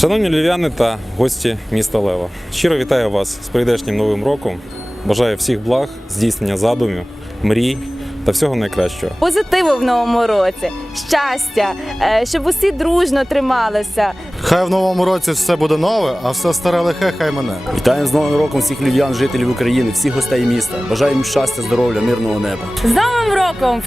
Шановні львів'яни та гості міста Лева, щиро вітаю вас з прийдешнім новим роком. Бажаю всіх благ, здійснення задумів, мрій та всього найкращого. Позитиву в новому році, щастя, е, щоб усі дружно трималися. Хай в новому році все буде нове, а все старе лихе хай мене. Вітаємо з Новим роком всіх львів'ян, жителів України, всіх гостей міста. Бажаємо щастя, здоров'я, мирного неба. З Новим роком!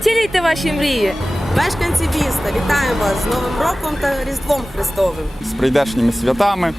Втілюйте ваші мрії! Мешканці міста, вітаю вас з Новим роком та Різдвом Христовим. з прийдешніми святами.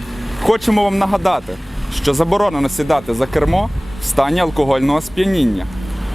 Хочемо вам нагадати, що заборонено сідати за кермо в стані алкогольного сп'яніння.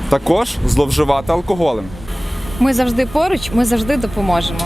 Також зловживати алкоголем. Ми завжди поруч, ми завжди допоможемо.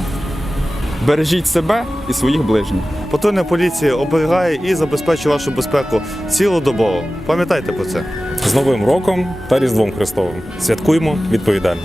Бережіть себе і своїх ближніх. Патрульна поліція оберігає і забезпечує вашу безпеку цілодобово. Пам'ятайте про це. З Новим роком та Різдвом Христовим. Святкуємо відповідально.